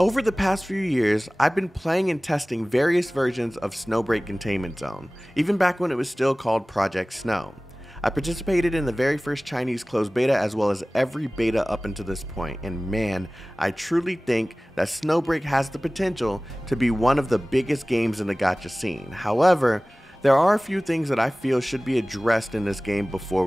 Over the past few years, I've been playing and testing various versions of Snowbreak Containment Zone, even back when it was still called Project Snow. I participated in the very first Chinese closed beta as well as every beta up until this point, and man, I truly think that Snowbreak has the potential to be one of the biggest games in the gacha scene. However, there are a few things that I feel should be addressed in this game before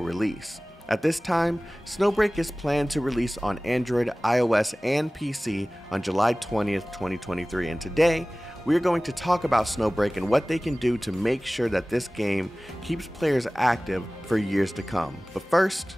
release. At this time, Snowbreak is planned to release on Android, iOS, and PC on July 20th, 2023, and today we are going to talk about Snowbreak and what they can do to make sure that this game keeps players active for years to come. But first,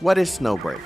what is Snowbreak?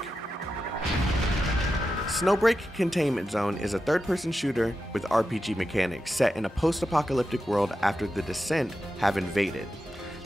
Snowbreak Containment Zone is a third person shooter with RPG mechanics set in a post apocalyptic world after the Descent have invaded.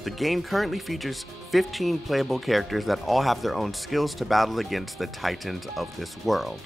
The game currently features 15 playable characters that all have their own skills to battle against the titans of this world.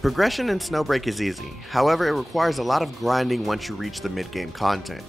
Progression in Snowbreak is easy, however it requires a lot of grinding once you reach the mid-game content.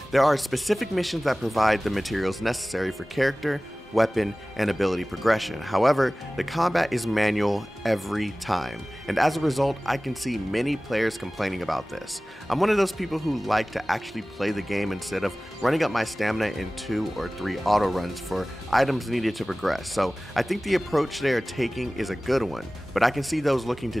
There are specific missions that provide the materials necessary for character, weapon, and ability progression. However, the combat is manual every time, and as a result, I can see many players complaining about this. I'm one of those people who like to actually play the game instead of running up my stamina in two or three auto runs for items needed to progress, so I think the approach they are taking is a good one, but I can see those looking to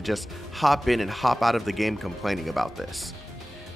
just hop in and hop out of the game complaining about this.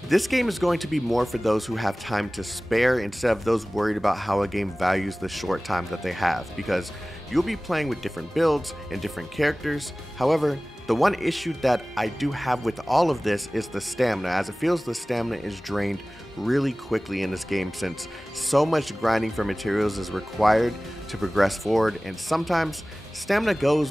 This game is going to be more for those who have time to spare instead of those worried about how a game values the short time that they have, because you'll be playing with different builds and different characters. However, the one issue that I do have with all of this is the stamina, as it feels the stamina is drained really quickly in this game since so much grinding for materials is required to progress forward, and sometimes stamina goes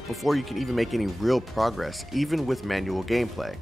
before you can even make any real progress, even with manual gameplay.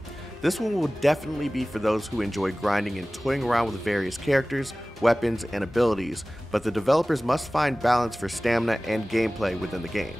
This one will definitely be for those who enjoy grinding and toying around with various characters, weapons, and abilities, but the developers must find balance for stamina and gameplay within the game.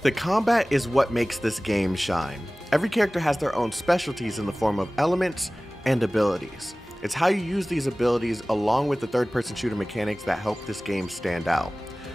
The combat is what makes this game shine. Every character has their own specialties in the form of elements and abilities. It's how you use these abilities along with the third person shooter mechanics that help this game stand out.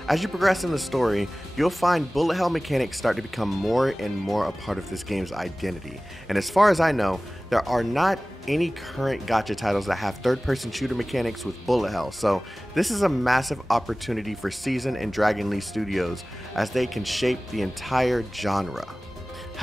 As you progress in the story, you'll find bullet hell mechanics start to become more and more a part of this game's identity. And as far as I know, there are not any current gacha titles that have third person shooter mechanics with bullet hell, so this is a massive opportunity for Seasun and Dragon Lee Studios as they can shape the entire genre.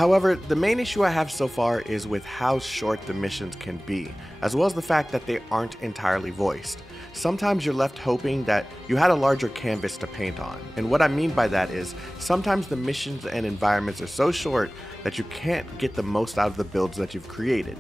However, the main issue I have so far is with how short the missions can be, as well as the fact that they aren't entirely voiced sometimes you're left hoping that you had a larger canvas to paint on. And what I mean by that is sometimes the missions and environments are so short that you can't get the most out of the builds that you've created.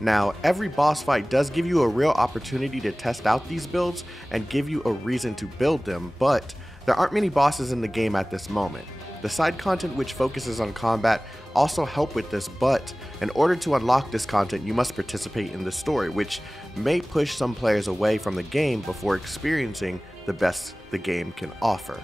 Now, every boss fight does give you a real opportunity to test out these builds and give you a reason to build them, but there aren't many bosses in the game at this moment. The side content which focuses on combat also help with this, but in order to unlock this content, you must participate in the story, which may push some players away from the game before experiencing the best the game can offer.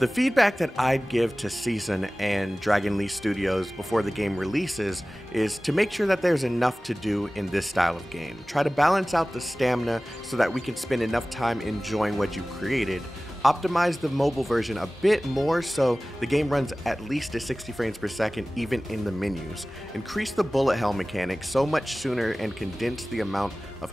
The feedback that I'd give to Seasun and Dragon Lee Studios before the game releases is to make sure that there's enough to do in this style of game. Try to balance out the stamina so that we can spend enough time enjoying what you created, Optimize the mobile version a bit more so the game runs at least at 60 frames per second even in the menus. Increase the bullet hell mechanic so much sooner and condense the amount of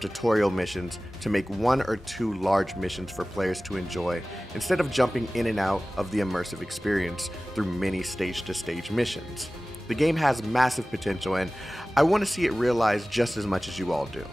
tutorial missions to make one or two large missions for players to enjoy instead of jumping in and out of the immersive experience through many stage to stage missions. The game has massive potential and I want to see it realized just as much as you all do.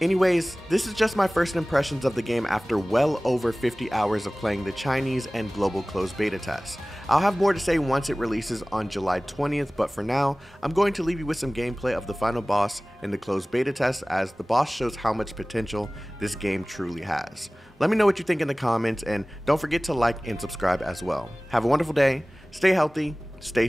Anyways, this is just my first impressions of the game after well over 50 hours of playing the Chinese and global closed beta tests. I'll have more to say once it releases on July 20th, but for now, I'm going to leave you with some gameplay of the final boss in the closed beta test as the boss shows how much potential this game truly has. Let me know what you think in the comments and don't forget to like and subscribe as well. Have a wonderful day, stay healthy, stay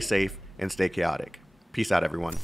safe, and stay chaotic. Peace out everyone.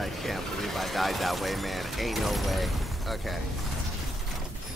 I can't believe I died that way, man. Ain't no way. Okay.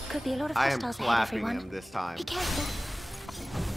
Could be a lot of I am ahead, clapping him this time. Be careful.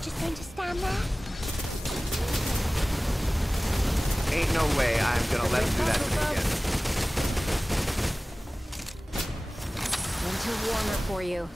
Just going to stand there. Ain't no way I'm gonna let him do that to me again. Winter warmer for you.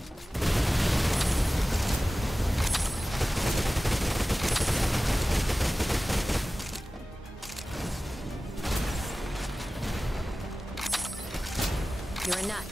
You're a nut.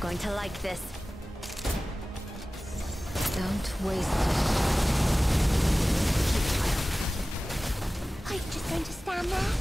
Going to like this. Don't waste it. Are you just going to stand there?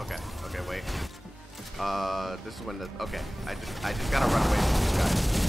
Okay, okay, wait. Uh, this is when the, okay. I just, I just gotta run away from these guys.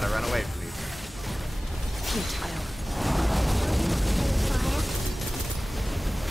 Gotta run away from these. Futile. Fire?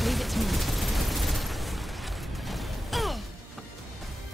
Leave it to me.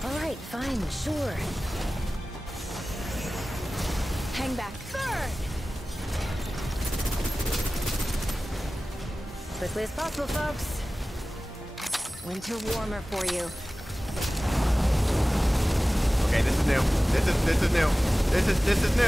All right, fine, sure. Hang back. Burn! Quickly as possible, folks. Winter warmer for you. Okay, this is new. This is, this is new. This is, this is new.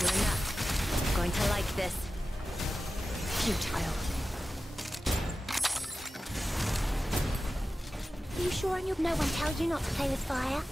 You're a nut. Going to like this. Futile. Are you sure and you no one tells you not to play with fire?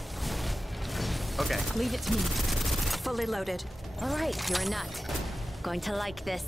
Okay. Leave it to me. Fully loaded. All right, you're a nut. Going to like this.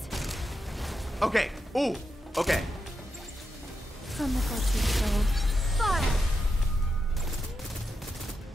Okay. Ooh. Okay. From the gods of soul.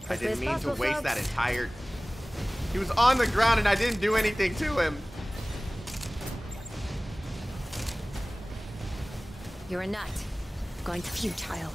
I didn't mean to waste that entire. He was on the ground and I didn't do anything to him. You're a nut. Going to Futile.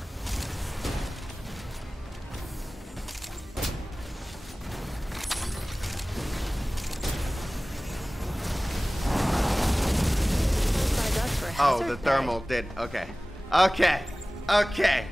By us for Oh, the thermal did. Okay. Okay. Okay.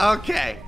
Okay.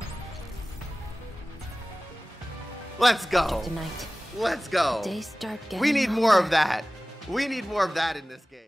Let's go. Tonight. Let's go. We need more of that. We need more of that in this game.